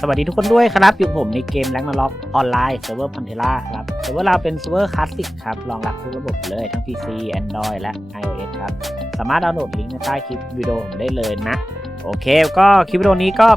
สวัสดีทุกคนด้วยครับ อยู่ผมในเกมแรงนาล็อกออนไลน์เซิร์ฟเวอร์พันเทล่าครับเซิร์ฟเวอร์เราเป็นเซิร์ฟเวอร์คลาสสิกครับรองรับทุกระบบเลยทั้ง PC Android และ iOS ครับ สามารถดาวน์โหลดลิงก์ในใต้คลิปวิดีโอผมได้เลยนะ โอเค ก็คลิปวิดีโอนี้ก็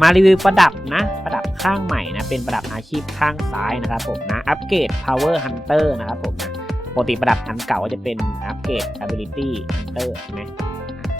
มารีวิวประดับนะ ประดับข้างใหม่นะ เป็นประดับอาชีพข้างซ้ายนะครับผมนะ อัปเกรด Power Hunter นะครับผมนะ ปกติประดับอันเก่าก็จะเป็นอัปเกรด Ability Hunter ใช่ไหม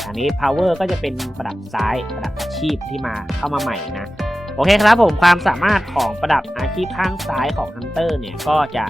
อันนี้ Power ก็จะเป็นประดับซ้ายประดับอาชีพที่มาเข้ามาใหม่นะ โอเคครับผมความสามารถของประดับอาชีพข้างซ้ายของ Hunter เนี่ยก็จะ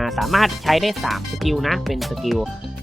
าสามารถใช้ได้ 3 สกิลนะ เป็นสกิล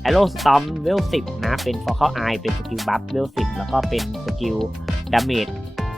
Arrow Storm เวล10 นะ เป็น Focal Eye เป็นสกิลบัฟเวล10 แล้วก็เป็นสกิล Damage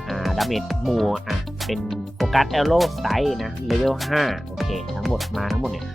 อ่า Damage หมู่อะ เป็น Focus Arrow Strike นะเลเวล5โอเค ทั้งหมดมาทั้งหมดเนี่ย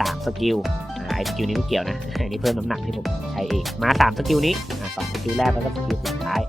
สามสกิลอ่าไอสกิลนี้ไม่เกี่ยวนะอันนี้เพิ่มน้ำหนักที่ผมใช้เองมาสามสกิลนี้อ่าสองสกิลแรกแล้วก็สกิลสุดท้าย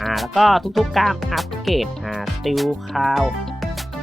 อ่าแล้วก็ทุกๆการอัปเกรดอ่าสติลคาว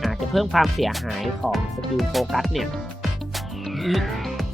อ่าจะเพิ่มความเสียหายของสกิลโฟกัสเนี่ย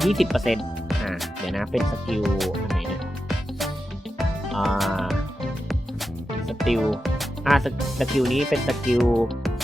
ยี่สิบเปอร์เซ็นต์อ่าเดี๋ยวนะเป็นสกิลอันไหนเนี่ยอ่าสติลอ่าสสกิลนี้เป็นสกิล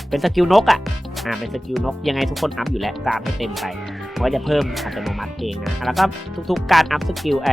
เป็นสกิลนกอะอ่าเป็นสกิลนกยังไงทุกคนอัพอยู่แล้วก็อัพให้เต็มไป มันก็จะเพิ่มอัตโนมัติเองนะ แล้วก็ทุกๆการอัพสกิลไอ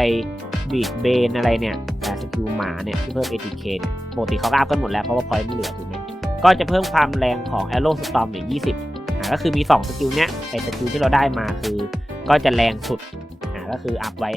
บีดเบนอะไรเนี่ยอ่สกิลหมาเนี่ยที่เพิ่ม ATK เนี่ยปกติเขาก็อัพกันหมดแล้วเพราะว่าพอยต์ไม่เหลือถูกไหมก็จะเพิ่มความแรงของ Arrow Storm เนี่ย20อ่าก็คือมี 2 สกิลเนี้ยไอสกิลที่เราได้มาคือ ก็จะแรงสุดอ่าก็คืออัพไว้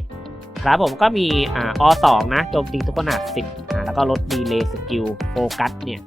ครับผมก็มีอ่าอ2นะโจมตีทุกขนาด 10อ่าแล้วก็ลดดีเลย์สกิลโฟกัสเนี่ย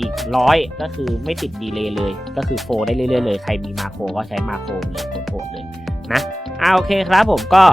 อีกร้อยก็คือไม่ติดดีเลย์เลย ก็คือโฟได้เรื่อยๆเลย ใครมีมาโครก็ใช้มาโครเลยโหดๆเลยนะอ่าโอเคครับผมก็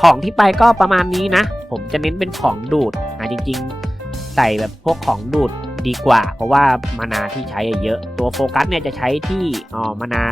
ของที่ไปก็ประมาณนี้นะ ผมจะเน้นเป็นของดูดอ่าจริง ๆ ใส่แบบพวกของดูดดีกว่า เพราะว่ามานาที่ใช้เยอะ ตัวโฟกัสเนี่ยจะใช้ที่อ๋อมานา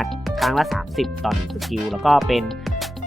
ครั้งละ 30 ต่อหนึ่งสกิลแล้วก็เป็น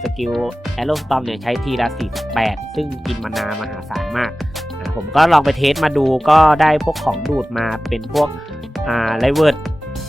สกิลแอโรสตอมเนี่ยใช้ทีละ 48 ซึ่งกินมานา มหาศาลมาก ผมก็ลองไปเทสมาดูก็ได้พวกของดูดมาเป็นพวกอ่าไลเวิร์ด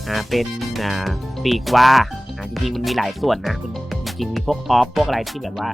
อ่าเป็นอ่าปีกว่าอ่าจริงๆมันมีหลายส่วนนะมันจริงๆมีพวกออฟพวกอะไรที่แบบว่า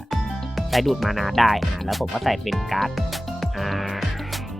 ใช้ดูดมานาได้อ่าแล้วผมก็ใส่เป็นการ์ดอ่า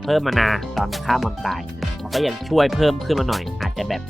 เพิ่มมานาตอนฆ่ามอนตายมันก็ยังช่วยเพิ่มขึ้นมาหน่อย อาจจะแบบ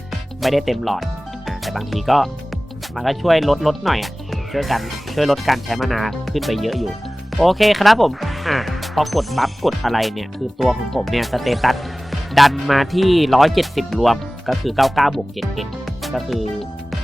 ไม่ได้เต็มหลอดอ่าแต่บางทีก็มันก็ช่วยลดลดหน่อยอะช่วยกันช่วยลดการใช้มานาขึ้นไปเยอะอยู่ โอเคครับผมอะ พอกดบัฟกดอะไรเนี่ย คือตัวของผมเนี่ยสเตตัสดันมาที่ 170 รวมก็คือ 99 บวก71ก็คือ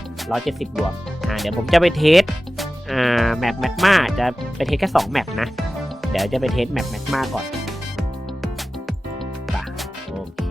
170 รวมอ่าเดี๋ยวผมจะไปเทสอ่าแมปแมกมาจะไปเทสแค่2แมปนะ เดี๋ยวจะไปเทสแมปแมกมาก่อนป่ะโอเค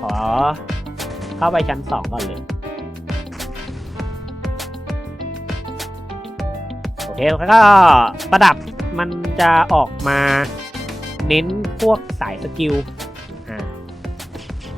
ขอเข้าไปชั้น 2 ก่อนเลย เคแล้วก็ประดับมันจะออกมาเน้นพวกสายสกิลอ่า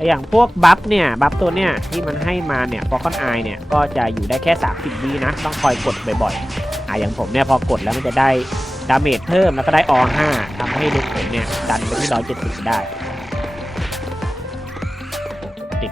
อย่างพวกบัฟเนี่ย บัฟตัวเนี่ยที่มันให้มาเนี่ยฟอคอนไอเนี่ย ก็จะอยู่ได้แค่ 30วินะ ต้องคอยกดบ่อยๆอ่าอย่างผมเนี่ยพอกดแล้วมันจะได้ดาเมจเพิ่มแล้วก็ได้อ5ทำให้ลูกผมเนี่ย ดันไปที่ 170 ได้ ติด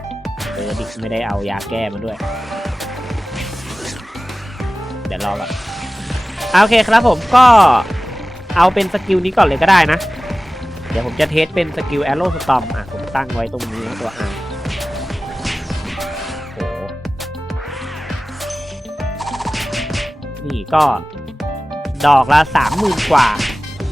เออดิไม่ได้เอายาแก้มาด้วย เดี๋ยวรอก่อน โอเคครับผมก็เอาเป็นสกิลนี้ก่อนเลยก็ได้นะ เดี๋ยวผมจะเทสเป็นสกิล Arrow Storm อะผมตั้งไว้ตรงนี้ตัว R โหนี่ก็ดอกละสามหมื่นกว่า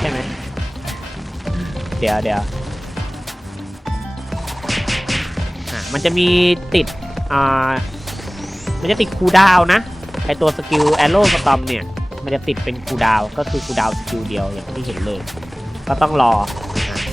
ใช่ไหม เดี๋ยวเดี๋ยวมันจะมีติด อ่า มันจะติดคูดาวนะ ไอตัวสกิลแอโร่สตอมเนี่ย มันจะติดเป็นคูดาวก็คือคูดาวสกิลเดียวอย่างที่เห็นเลย ก็ต้องรอ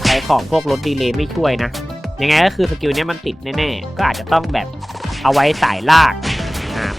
ใช้ของพวกลดดีเลย์ไม่ช่วยนะ ยังไงก็คือสกิลเนี้ยมันติดแน่ๆ ก็อาจจะต้องแบบเอาไว้สายลาก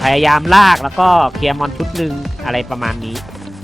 พยายามลากแล้วก็เคลียร์มอนชุดหนึ่งอะไรประมาณนี้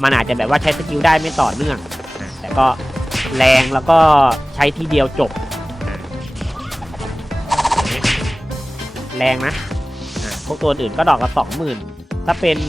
มันอาจจะแบบว่าใช้สกิลได้ไม่ต่อเนื่องอแต่ก็แรงแล้วก็ใช้ทีเดียวจบ แรงนะพวกตัวอื่นก็ดอกละสองหมื่น ถ้าเป็น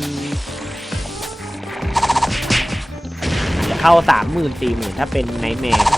จะเข้าสามหมื่นสี่หมื่นถ้าเป็นไนแมร์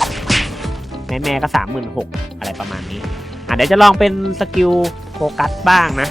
ไนแมร์ก็สามหมื่นหกอะไรประมาณนี้ อะเดี๋ยวจะลองเป็นสกิลโฟกัสบ้างนะ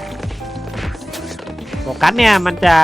โฟกัสเนี่ยมันจะ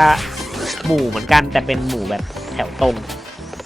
หมู่เหมือนกันแต่เป็นหมู่แบบแถวตรง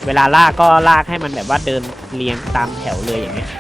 เวลาลากก็ลากให้มันแบบว่าเดินเรียงตามแถวเลยอย่างเงี้ย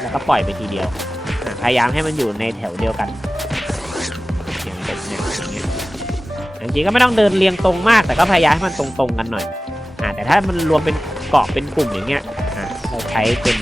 แล้วก็ปล่อยไปทีเดียว พยายามให้มันอยู่ในแถวเดียวกัน จริงก็ไม่ต้องเดินเรียงตรงมาก แต่ก็พยายามให้มันตรงๆกันหน่อยอ่าแต่ถ้ามันรวมเป็นเกาะเป็นกลุ่มอย่างเงี้ยอ่าเราใช้เป็น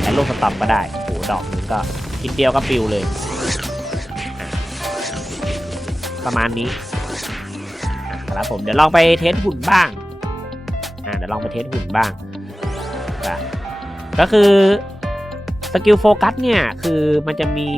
แอโรสตอมก็ได้โอ้ดอกนึงก็ทีเดียวก็ปิวเลย ประมาณนี้อะครับผมเดี๋ยวลองไปเทสหุ่นบ้างอ่าเดี๋ยวลองไปเทสหุ่นบ้างก็คือสกิลโฟกัสเนี่ยคือมันจะมี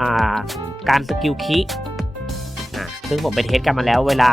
อ่าการสกิลคิ ซึ่งผมไปเทสกันมาแล้วเวลา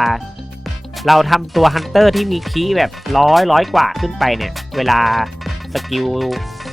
เราทำตัวฮันเตอร์ที่มีคีย์แบบร้อยร้อยกว่าขึ้นไปเนี่ย เวลาสกิล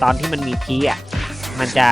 ตอนที่มันมีคีย์อะ มันจะ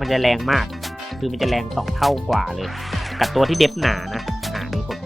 มันจะแรงมาก คือมันจะแรงสองเท่ากว่าเลย กับตัวที่เดฟหนานะอ่านี่ผม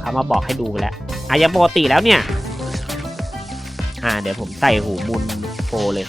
เขามาบอกให้ดูไปแล้วอะย่างปกติแล้วเนี่ยอ่าเดี๋ยวผมใส่หูมุนโฟเลย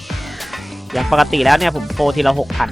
อย่างปกติแล้วเนี่ยผมโฟทีละหกพัน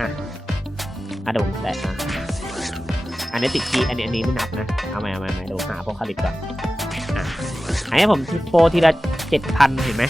อะ อะเดี๋ยวผมใส่อะอันนี้ติดคีย์อันนี้อันนี้ไม่นับนะเอาใหม่เอาใหม่เอาใหม่เดี๋ยวหาพวกคาลิปก่อนอะอันนี้ผมโฟทีละเจ็ดพันเห็นไหม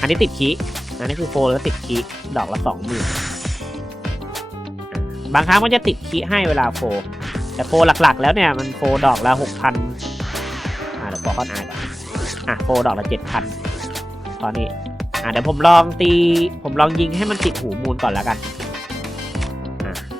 อันนี้ติดคีย์อันนี้คือโฟแล้วติดคีย์ดอกละสองหมื่นบางครั้งมันจะติดคีย์ให้เวลาโฟแต่โฟหลักๆ แล้วเนี่ยมันโฟดอกละหกพันอ่าเดี๋ยวบอกข้ออายก่อนอะโฟดอกละเจ็ดพันตอนนี้อะเดี๋ยวผมลองตีผมลองยิงให้มันติดหูมูลก่อนแล้วกัน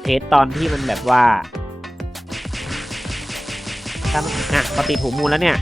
เทสตอนที่มันแบบว่าถ้ามันอะพอติดหูมูลแล้วเนี่ย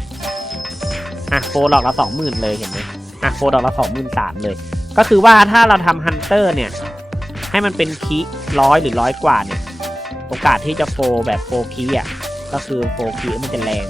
อะโฟดอกละสองหมื่นเลยเห็นไหมอะโฟดอกละสองหมื่นสามเลย ก็คือว่าถ้าเราทำฮันเตอร์เนี่ย ให้มันเป็นคีร้อยหรือร้อยกว่าเนี่ย โอกาสที่จะโฟแบบโฟคีอะ ก็คือโฟคีมันจะแรง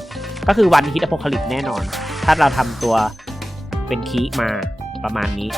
ก็คือวันฮิตอโพคลิปแน่นอน ถ้าเราทำตัวเป็นคีมาประมาณนี้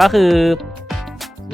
ก็คือ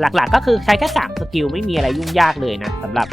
หลักๆก็คือใช้แค่สามสกิลไม่มีอะไรยุ่งยากเลยนะสำหรับ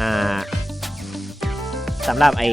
อ่าสำหรับไอ้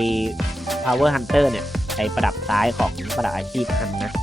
power hunter เนี่ยไอ้ประดับซ้ายของประดับอาชีพอันนะ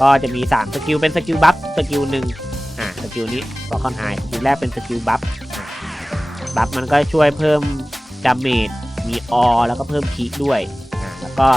ก็จะมี 3 สกิลเป็นสกิลบัฟสกิลหนึ่งอ่าสกิลนี้ฟอคอนไอสกิลแรกเป็นสกิลบัฟบัฟมันก็ช่วยเพิ่มดาเมจมีออแล้วก็เพิ่มคีด้วยอ่าแล้วก็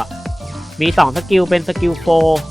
มี 2 สกิลเป็นสกิลโฟ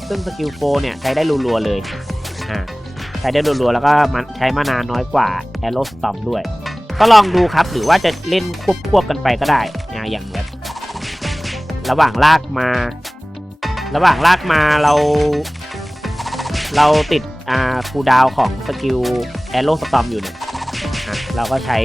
ซึ่งสกิลโฟเนี่ยใช้ได้รัวๆเลยอ่า ใช้ได้รัวๆแล้วก็มันใช้มานานน้อยกว่า a r r o w Storm ด้วย ก็ลองดูครับหรือว่าจะเล่นควบควบกันไปก็ได้อ่าอย่างแบบระหว่างลากมา ระหว่างลากมาเรา เราติดอ่าคูดาวของสกิลแอโรสตอมอยู่เนี่ยอะเราก็ใช้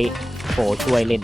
โฟช่วยเล่น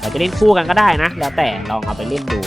เราจะเล่นคู่กันก็ได้นะ แล้วแต่ลองเอาไปเล่นดู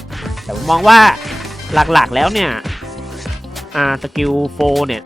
แต่ผมมองว่าหลักๆแล้วเนี่ยอ่าสกิลโฟเนี่ย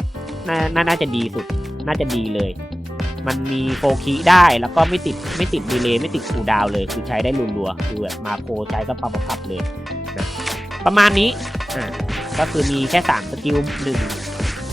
นนน่าจะดีสุด น่าจะดีเลย มันมีโฟคีได้แล้วก็ไม่ติดไม่ติดดีเลย์ไม่ติดคูดาวเลย คือใช้ได้รัวๆคือแบบมาโคใช้ก็ปับปับเลยนะประมาณนี้อ่าก็คือมีแค่3สกิลหนึ่ง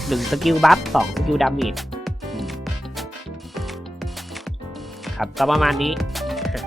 หนึ่งสกิลบัฟสองสกิลดาเมจครับก็ประมาณนี้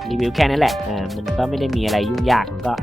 รีวิวแค่นั้นแหละอ่ามันก็ไม่ได้มีอะไรยุ่งยากมันก็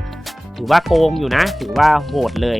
ถือว่าโกงอยู่นะ ถือว่าโหดเลย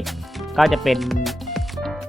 ก็จะเป็น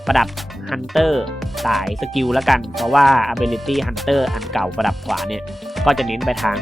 ประดับ ฮันเตอร์สายสกิลล้วกัน เพราะว่า ability hunter อันเก่าประดับขวาเนี่ย ก็จะเน้นไปทาง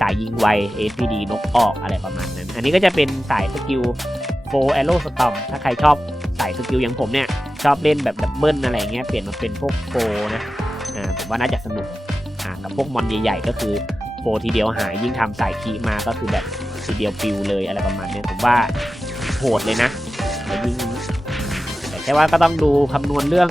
สายยิงไว APD นกออกอะไรประมาณนั้น อันนี้ก็จะเป็นสายสกิลโฟ arrow storm ถ้าใครชอบสายสกิลอย่างผมเนี่ย ชอบเล่นแบบดับเบิลอะไรเงี้ย เปลี่ยนมาเป็นพวกโฟนะ อ่า ผมว่าน่าจะสนุก อ่า กับพวกมอนใหญ่ๆ ก็คือโฟทีเดียวหาย ยิ่งทำสายคีมาก็คือแบบทีเดียวปิวเลยอะไรประมาณนี้ผมว่าโหดเลยนะยิ่ง แต่ว่าก็ต้องดูคำนวณเรื่อง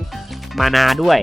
มานาด้วย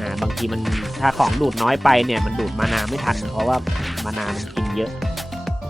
อ่าบางทีมันถ้าของดูดน้อยไปเนี่ยมันดูดมานาไม่ทัน เพราะว่ามานามันกินเยอะ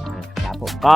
อ่าครับผมก็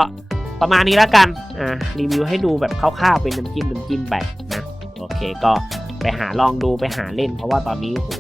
ประมาณนี้แล้วกันอ่ารีวิวให้ดูแบบคร่าวๆเป็นน้ำจิ้มน้ำจิ้มแบบนะโอเคก็ไปหาลองดูไปหาเล่น เพราะว่าตอนนี้โห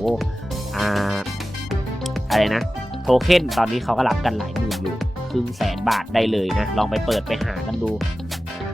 อ่าอะไรนะ โทเค็นตอนนี้เขาก็รับกันหลายหมื่นอยู่ครึ่งแสนบาทได้เลยนะ ลองไปเปิดไปหากันดู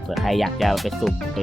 เผื่อใครอยากจะไปสุ่มไป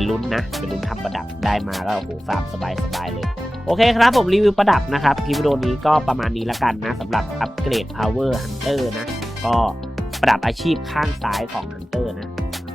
เป็นลุ้นนะ เป็นลุ้นทำประดับได้มาก็โอ้โหฟาร์มสบายสบายเลย โอเคครับผมรีวิวประดับนะครับคลิปวิดีโอนี้ก็ประมาณนี้ละกันนะสำหรับอัปเกรด Power Hunter นะ ก็ประดับอาชีพข้างซ้ายของ Hunter นะ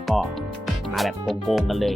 ก็มาแบบโกงๆกันเลย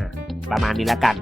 อะประมาณนี้ละกัน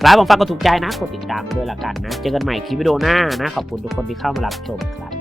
ครับผมฝากกดถูกใจนะ กดติดตามด้วยละกันนะ เจอกันใหม่คลิปวิดีโอหน้านะ ขอบคุณทุกคนที่เข้ามารับชมครับ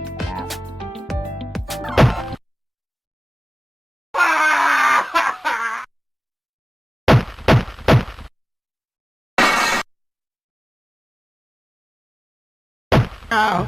อ้าว